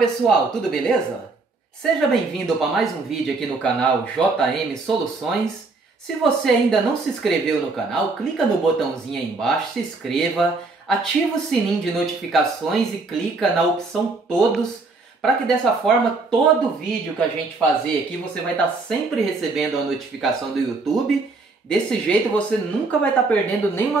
Pessoal, tudo beleza? Seja bem-vindo para mais um vídeo aqui no canal JM Soluções. Se você ainda não se inscreveu no canal, clica no botãozinho aí embaixo, se inscreva, ativa o sininho de notificações e clica na opção todos para que dessa forma todo vídeo que a gente fazer aqui você vai estar sempre recebendo a notificação do YouTube. Desse jeito você nunca vai estar perdendo nenhuma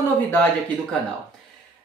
novidade aqui do canal.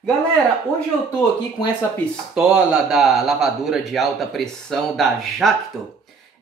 Galera, hoje eu tô aqui com essa pistola da lavadora de alta pressão da Jacto.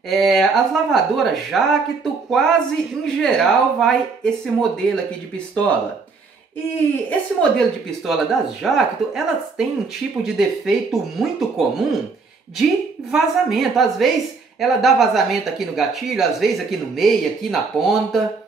É, as lavadoras Jacto quase em geral vai esse modelo aqui de pistola. E esse modelo de pistola das Jacto, elas têm um tipo de defeito muito comum de vazamento. Às vezes ela dá vazamento aqui no gatilho, às vezes aqui no meio, aqui na ponta.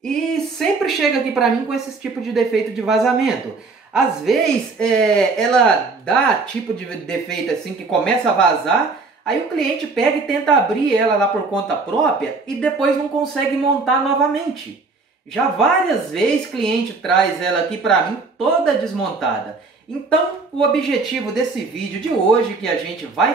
E sempre chega aqui para mim com esse tipo de defeito de vazamento. Às vezes é, ela dá tipo de defeito assim que começa a vazar, aí o cliente pega e tenta abrir ela lá por conta própria e depois não consegue montar novamente. Já várias vezes cliente traz ela aqui para mim toda desmontada. Então, o objetivo desse vídeo de hoje que a gente vai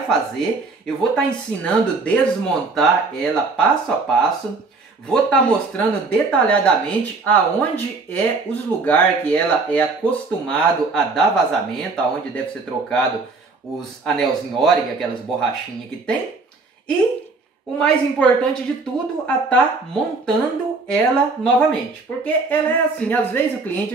fazer, eu vou estar tá ensinando desmontar ela passo a passo Vou estar tá mostrando detalhadamente aonde é os lugares que ela é acostumado a dar vazamento, aonde deve ser trocado os anelzinhos Oreg, aquelas borrachinhas que tem. E o mais importante de tudo, a estar tá montando ela novamente. Porque ela é assim, às vezes o cliente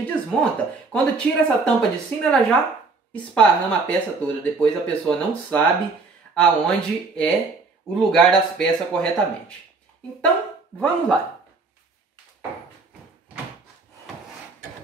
desmonta, quando tira essa tampa de cima, ela já esparrama a peça toda. Depois a pessoa não sabe aonde é o lugar das peças corretamente. Então, Vamos lá.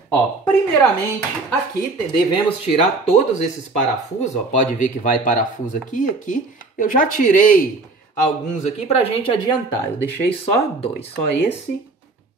Ó, primeiramente, aqui devemos tirar todos esses parafusos. Ó, pode ver que vai parafuso aqui aqui. Eu já tirei alguns aqui para a gente adiantar. Eu deixei só dois, só esse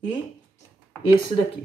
e esse daqui.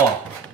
Ó,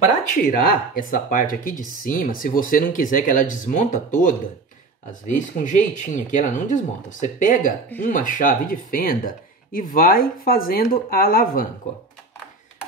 para tirar essa parte aqui de cima, se você não quiser que ela desmonta toda, às vezes com jeitinho aqui ela não desmonta. Você pega uma chave de fenda e vai fazendo a alavanca, ó.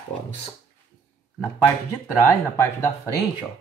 ó nos, na parte de trás, na parte da frente, ó,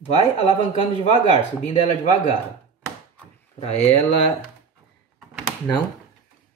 vai alavancando devagar, subindo ela devagar, para ela não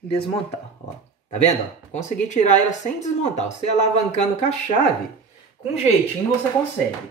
desmontar, ó. Tá vendo? Consegui tirar ela sem desmontar. Você alavancando com a chave, com jeitinho você consegue.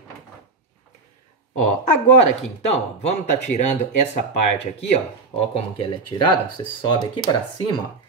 Ó, agora aqui então, vamos estar tá tirando essa parte aqui, ó. Ó como que ela é tirada. Você sobe aqui para cima,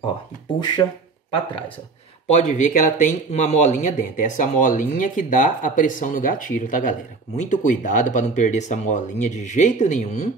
ó. ó e puxa para trás, ó. Pode ver que ela tem uma molinha dentro. Essa molinha que dá a pressão no gatilho, tá, galera? Muito cuidado para não perder essa molinha de jeito nenhum.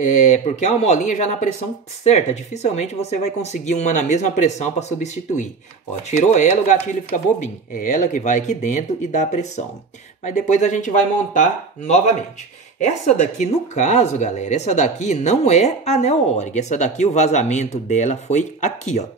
É, porque é uma molinha já na pressão certa. Dificilmente você vai conseguir uma na mesma pressão para substituir. Ó, tirou ela, o gatilho fica bobinho. É ela que vai aqui dentro e dá a pressão. Mas depois a gente vai montar novamente. Essa daqui, no caso, galera, essa daqui não é a Neo Org. Essa daqui, o vazamento dela foi aqui, ó.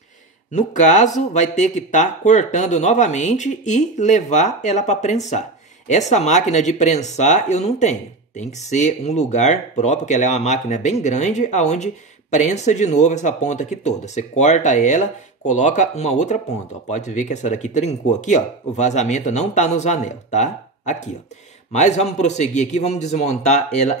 No caso, vai ter que estar tá cortando novamente e levar ela para prensar. Essa máquina de prensar eu não tenho. Tem que ser um lugar próprio, que ela é uma máquina bem grande, aonde prensa de novo essa ponta aqui toda. Você corta ela, coloca uma outra ponta. Ó. Pode ver que essa daqui trincou aqui, ó. O vazamento não tá nos anel, tá? Aqui, ó. Mas vamos prosseguir aqui, vamos desmontar ela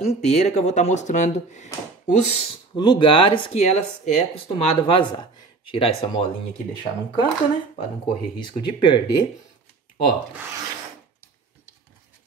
inteira, que eu vou estar tá mostrando os lugares que ela é acostumada a vazar. Tirar essa molinha aqui e deixar num canto, né? Para não correr risco de perder. Ó,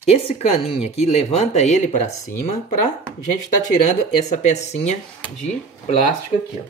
esse caninho aqui, levanta ele para cima para a gente estar tá tirando essa pecinha de plástico aqui, ó.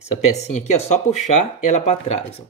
Essa pecinha aqui, ó, só puxar ela para trás, ó.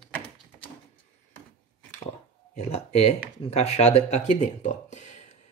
ó. Ela é encaixada aqui dentro, ó.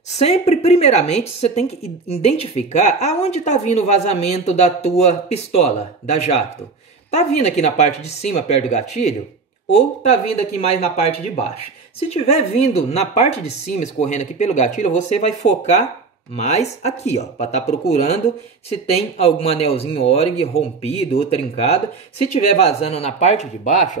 Sempre, primeiramente, você tem que identificar aonde está vindo o vazamento da tua pistola, da Jacto. Tá vindo aqui na parte de cima, perto do gatilho? Ou tá vindo aqui mais na parte de baixo? Se tiver vindo na parte de cima, escorrendo aqui pelo gatilho, você vai focar mais aqui, ó, para estar tá procurando se tem algum anelzinho Org rompido ou trincado. Se tiver vazando na parte de baixo,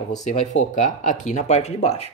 ó, você vai focar aqui na parte de baixo.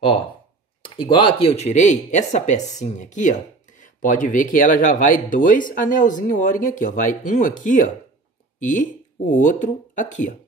Ó, igual aqui eu tirei essa pecinha aqui, ó. pode ver que ela já vai dois anelzinhos O-ring aqui, ó. Vai um aqui, ó, e o outro aqui, ó.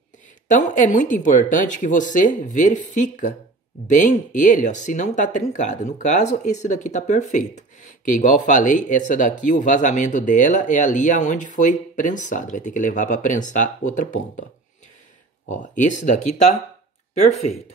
Então, é muito importante que você verifica bem ele, ó, se não tá trincado. No caso, esse daqui tá perfeito. Que igual falei, essa daqui, o vazamento dela é ali aonde foi prensado. Vai ter que levar para prensar outra ponta, ó. ó. Esse daqui tá perfeito.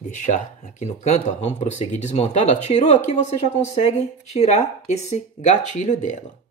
Deixar aqui no canto, ó. Vamos prosseguir desmontando, ó. Tirou aqui, você já consegue tirar esse gatilho dela.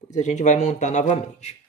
Depois a gente vai montar novamente.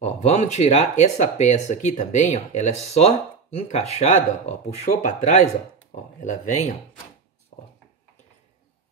Ó, vamos tirar essa peça aqui também, ó. Ela é só encaixada, ó. Puxou para trás, ó. ó. Ela vem, ó. ó.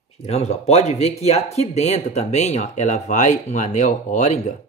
Tiramos, ó. Pode ver que aqui dentro também, ó. Ela vai um anel Oringa.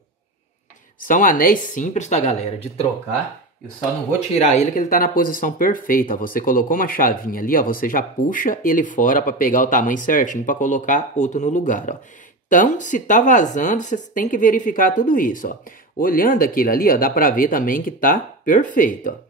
São anéis simples, tá, galera? De trocar. Eu só não vou tirar ele que ele tá na posição perfeita. Você colocou uma chavinha ali, ó. Você já puxa ele fora para pegar o tamanho certinho para colocar outro no lugar, ó. Então, se tá vazando, você tem que verificar tudo isso, ó. Olhando aquilo ali, ó, dá para ver também que tá perfeito, ó.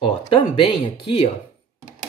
Ó, também aqui, ó,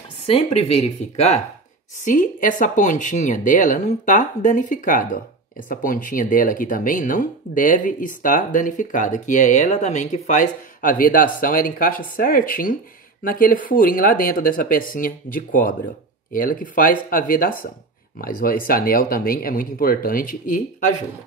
sempre verificar se essa pontinha dela não tá danificada, ó. Essa pontinha dela aqui também não deve estar danificada, que é ela também que faz a vedação, ela encaixa certinho naquele furinho lá dentro dessa pecinha de cobre, ó. Ela que faz a vedação. Mas esse anel também é muito importante e ajuda.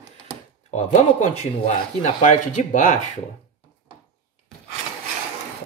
Ó, vamos continuar aqui na parte de baixo. Ó.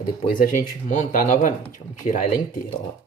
Depois a gente montar novamente. Vamos tirar ela inteira. Ó.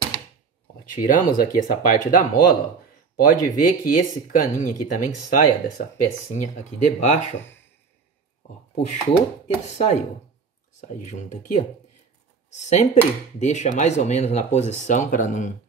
Ó, tiramos aqui essa parte da mola. Ó. Pode ver que esse caninho aqui também saia dessa pecinha aqui de baixo. Ó. Puxou, ele saiu. Sai junto aqui, ó. Sempre deixa mais ou menos na posição para não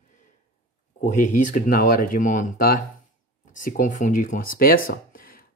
correr risco de na hora de montar se confundir com as peças. Ó.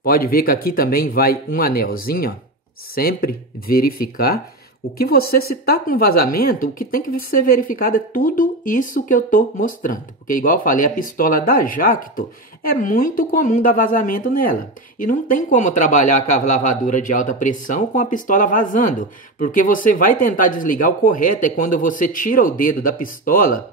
Pode ver que aqui também vai um anelzinho, ó. sempre verificar. O que você, se tá com vazamento, o que tem que ser verificado é tudo isso que eu tô mostrando. Porque igual eu falei, a pistola da Jacto é muito comum dar vazamento nela. E não tem como trabalhar com a lavadura de alta pressão com a pistola vazando. Porque você vai tentar desligar, o correto é quando você tira o dedo da pistola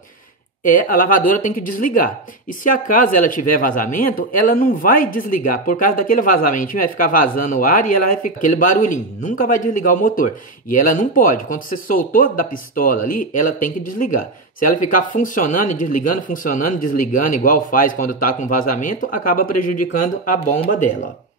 é a lavadora tem que desligar. E se acaso ela tiver vazamento, ela não vai desligar. Por causa daquele vazamento, vai ficar vazando o ar e ela vai ficar aquele barulhinho. Nunca vai desligar o motor. E ela não pode. Quando você soltou da pistola ali, ela tem que desligar. Se ela ficar funcionando e desligando, funcionando e desligando, igual faz quando está com vazamento, acaba prejudicando a bomba dela. Ó.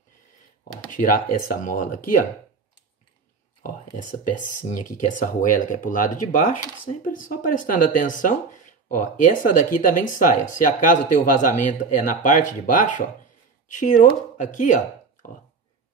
Ó, tirar essa mola aqui, ó. Ó, essa pecinha aqui, que é essa arruela que é pro lado de baixo. Sempre só prestando atenção. Ó, essa daqui também sai. Se acaso teu vazamento é na parte de baixo, ó, tirou aqui, ó, ó,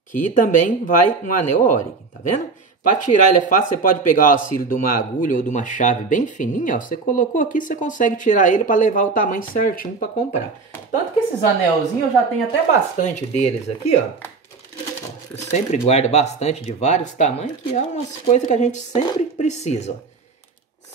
que também vai um anel Orig, tá vendo? Para tirar ele é fácil, você pode pegar o auxílio de uma agulha ou de uma chave bem fininha, ó, você colocou aqui, você consegue tirar ele para levar o tamanho certinho para comprar. Tanto que esses anelzinhos eu já tenho até bastante deles aqui, ó. Eu sempre guardo bastante de vários tamanhos, que é umas coisas que a gente sempre precisa, ó.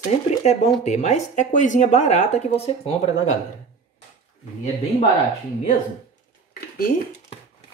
Sempre é bom ter, mas é coisinha barata que você compra da galera. E é bem baratinho mesmo. E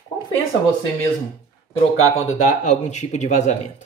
compensa você mesmo trocar quando dá algum tipo de vazamento.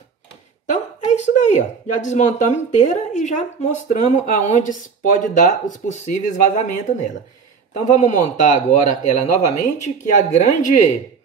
Então é isso daí, ó. Já desmontamos inteira e já mostramos aonde pode dar os possíveis vazamentos nela. Então vamos montar agora ela novamente, que a grande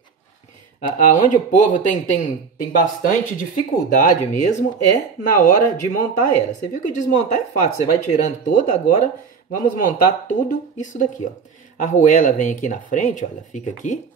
aonde o povo tem, tem, tem bastante dificuldade mesmo é na hora de montar ela. Você viu que desmontar é fácil, você vai tirando toda, agora vamos montar tudo isso daqui, ó. A arruela vem aqui na frente, olha, fica aqui.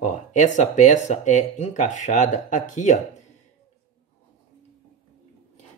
Ó, essa peça é encaixada aqui, ó,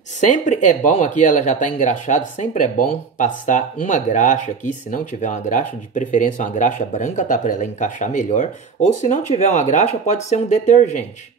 Sempre é bom, aqui ela já está engraxada, sempre é bom passar uma graxa aqui, se não tiver uma graxa, de preferência uma graxa branca, tá? Para ela encaixar melhor. Ou se não tiver uma graxa, pode ser um detergente.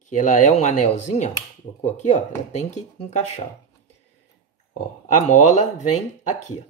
Que ela é um anelzinho, ó. Colocou aqui, ó. Ela tem que encaixar. Ó, a mola vem aqui,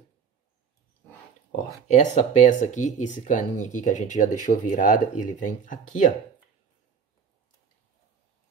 ó. ó. Essa peça aqui, esse caninho aqui que a gente já deixou virado, ele vem aqui, ó.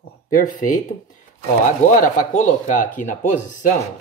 ó perfeito. Ó, agora para colocar aqui na posição,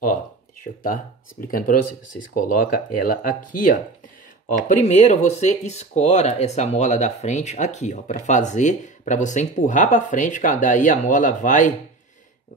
ó, deixa eu tá explicando para vocês. Vocês colocam ela aqui, ó. Ó, primeiro você escora essa mola da frente aqui, ó, para fazer, para você empurrar para frente, daí a mola vai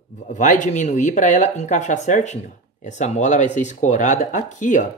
vai diminuir para ela encaixar certinho. Essa mola vai ser escorada aqui, ó.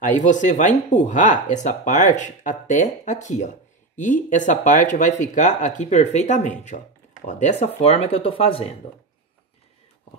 Aí você vai empurrar essa parte até aqui, ó. E essa parte vai ficar aqui perfeitamente, ó. Ó dessa forma que eu tô fazendo, ó.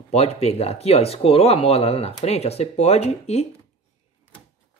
Pode pegar aqui, ó. Escorou a mola lá na frente, ó. Você pode e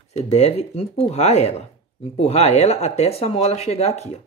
você deve empurrar ela. Empurrar ela até essa mola chegar aqui,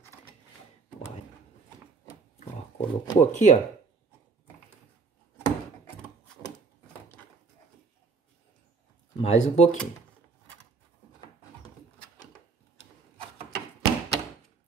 ó. ó colocou aqui, ó. Mais um pouquinho.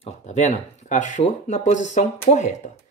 Ó, tá vendo? Encaixou na posição correta.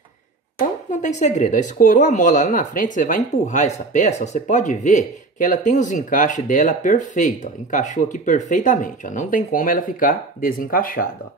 Não tem segredo. Escorou a mola lá na frente, você vai empurrar essa peça, você pode ver que ela tem os encaixes dela perfeito. Ó. Encaixou aqui perfeitamente. Ó. Não tem como ela ficar desencaixada.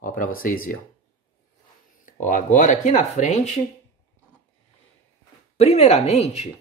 Ó, ó para vocês verem. Ó, agora aqui na frente, primeiramente,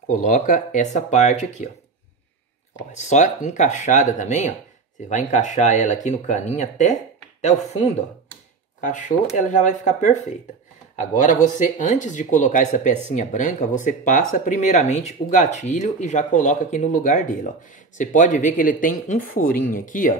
coloca essa parte aqui, ó. ó. Só encaixada também, ó. Você vai encaixar ela aqui no caninho até, até o fundo, ó. Encaixou, ela já vai ficar perfeita. Agora você, antes de colocar essa pecinha branca, você passa primeiramente o gatilho e já coloca aqui no lugar dele, ó. Você pode ver que ele tem um furinho aqui, ó.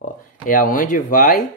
ó é aonde vai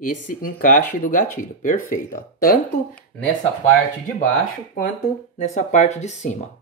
esse encaixe do gatilho. Perfeito, ó. Tanto nessa parte de baixo quanto nessa parte de cima,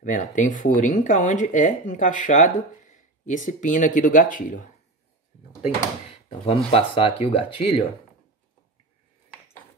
Tá vendo? Tem furinho é onde é encaixado esse pino aqui do gatilho. Não tem. Então vamos passar aqui o gatilho, ó,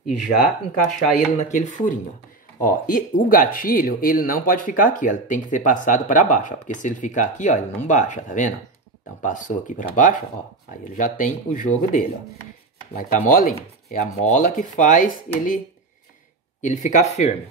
e já encaixar ele naquele furinho. Ó, e o gatilho, ele não pode ficar aqui, ele tem que ser passado para baixo, ó, porque se ele ficar aqui, ó, ele não baixa, tá vendo? Então passou aqui para baixo, ó, aí ele já tem o jogo dele, ó. Vai tá molinho. É a mola que faz ele ele ficar firme.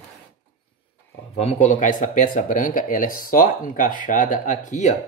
Ó, vamos colocar essa peça branca, ela é só encaixada aqui, ó.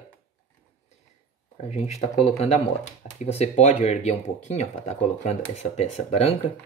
A gente está colocando a mola. Aqui você pode erguer um pouquinho, para estar tá colocando essa peça branca.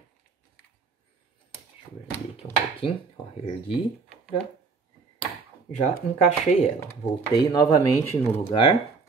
Erguer aqui um pouquinho, ó, ergui, já, já encaixei ela. Voltei novamente no lugar.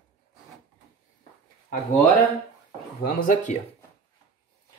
Agora, vamos aqui, ó.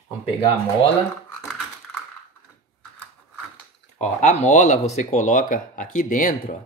Vamos pegar a mola. Ó, a mola você coloca aqui dentro, ó,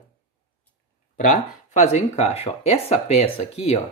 para fazer o encaixe, ó. Essa peça aqui, ó,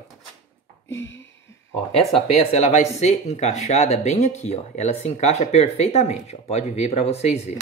ó, essa peça ela vai ser encaixada bem aqui, ó. Ela se encaixa perfeitamente, ó. Pode ver para vocês verem.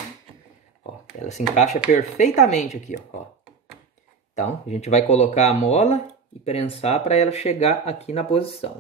Ó, ela se encaixa perfeitamente aqui, ó. Então, a gente vai colocar a mola e prensar para ela chegar aqui na posição.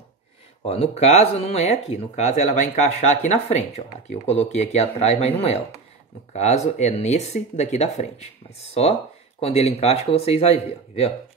Ó, no caso, não é aqui. No caso, ela vai encaixar aqui na frente. Ó. Aqui eu coloquei aqui atrás, mas não é. Ó. No caso, é nesse daqui da frente. Mas só quando ele encaixa que vocês vão ver. Ó.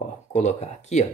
Ó, colocar aqui, ó.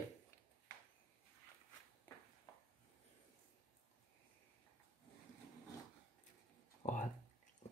ó.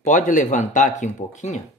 Pode levantar aqui um pouquinho.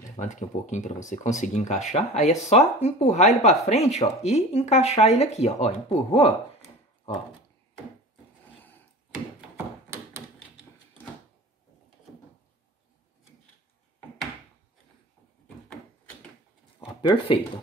Levanta aqui um pouquinho para você conseguir encaixar. Aí é só empurrar ele para frente, ó, e encaixar ele aqui, ó. ó empurrou, ó. Ó, perfeito.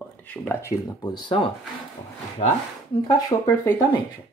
Ó, deixa o gatilho na posição, ó. ó já encaixou perfeitamente.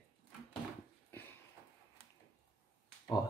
Ó,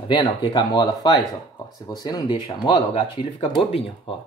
Tá vendo ó, o que, que a mola faz? Ó? ó? se você não deixa a mola, o gatilho fica bobinho. Ó.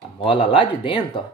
A mola lá de dentro ó,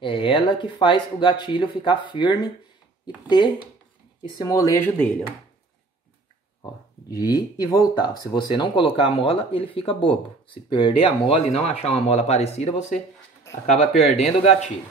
é ela que faz o gatilho ficar firme e ter esse molejo dele. Ó. De ir e voltar. Se você não colocar a mola, ele fica bobo. Se perder a mola e não achar uma mola parecida, você acaba perdendo o gatilho.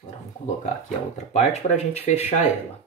Agora vamos colocar aqui a outra parte para a gente fechar ela.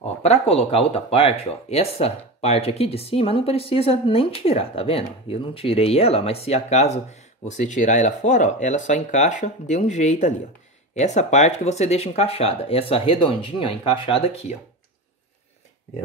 Ó, para colocar outra parte, ó, essa parte aqui de cima não precisa nem tirar, tá vendo? Eu não tirei ela, mas se acaso você tirar ela fora, ó, ela só encaixa de um jeito ali, ó. Essa parte que você deixa encaixada, essa redondinha, ó, encaixada aqui, ó.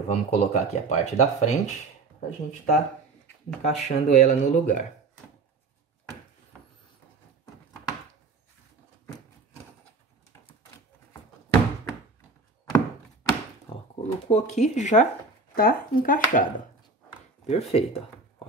Vamos colocar aqui a parte da frente, pra gente tá encaixando ela no lugar. colocou aqui, já tá encaixado. Perfeito, ó.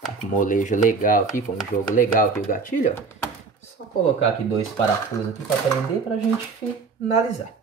Tá com molejo legal aqui, com um jogo legal aqui o gatilho, ó. Só colocar aqui dois parafusos aqui para prender para a gente finalizar.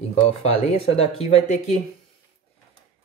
Igual eu falei, essa daqui vai ter que...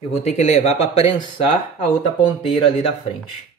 Eu vou ter que levar para prensar a outra ponteira ali da frente.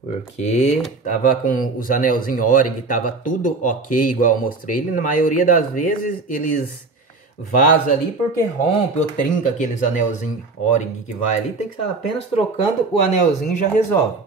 Porque tava com os anelzinhos Org, tava tudo ok, igual eu mostrei. Ele, na maioria das vezes, eles vazam ali porque rompe ou trinca aqueles anelzinhos Org que vai ali. Tem que estar apenas trocando o anelzinho já resolve.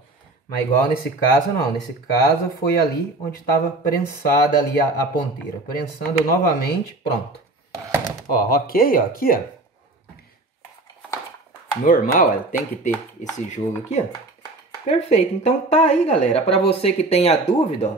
Mas igual nesse caso, não. Nesse caso, foi ali onde estava prensada ali a, a ponteira. Prensando novamente, pronto. Ó, ok, ó, aqui, ó. Normal, ó, tem que ter esse jogo aqui, ó. Perfeito. Então tá aí, galera. Para você que tem a dúvida, ó,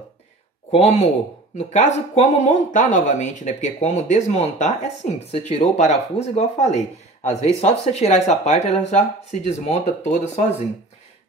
como, no caso, como montar novamente, né? Porque como desmontar é simples. Você tirou o parafuso, igual eu falei. Às vezes, só de você tirar essa parte, ela já se desmonta toda sozinha.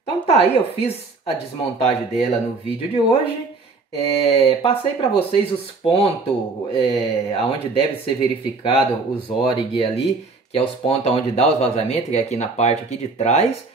Então tá aí, eu fiz a desmontagem dela no vídeo de hoje. É, passei para vocês os pontos é, onde deve ser verificado os ORG ali, que é os pontos onde dá os vazamentos, que é aqui na parte aqui de trás,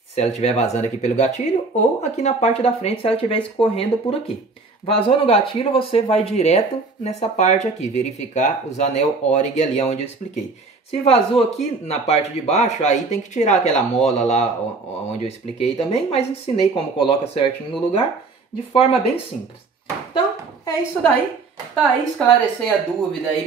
se ela estiver vazando aqui pelo gatilho, ou aqui na parte da frente se ela estiver escorrendo por aqui. Vazou no gatilho, você vai direto nessa parte aqui, verificar os anel ORG ali, onde eu expliquei. Se vazou aqui na parte de baixo, aí tem que tirar aquela mola lá onde eu expliquei também, mas ensinei como coloca certinho no lugar de forma bem simples. Então, é isso daí. Tá aí, esclarecer a dúvida aí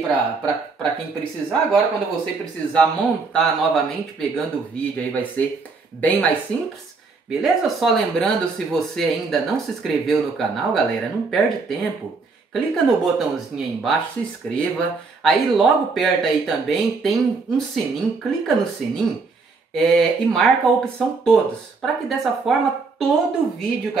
para quem precisar. Agora, quando você precisar montar novamente, pegando o vídeo, aí vai ser bem mais simples. Beleza? Só lembrando, se você ainda não se inscreveu no canal, galera, não perde tempo. Clica no botãozinho aí embaixo, se inscreva. Aí logo perto aí também tem um sininho, clica no sininho é, e marca a opção todos. Para que dessa forma todo vídeo que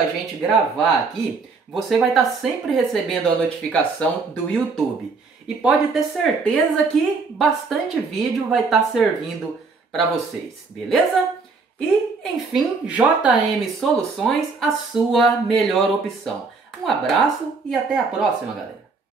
a gente gravar aqui, você vai estar tá sempre recebendo a notificação do YouTube. E pode ter certeza que bastante vídeo vai estar tá servindo para vocês, beleza? E, enfim, JM Soluções, a sua melhor opção. Um abraço e até a próxima, galera!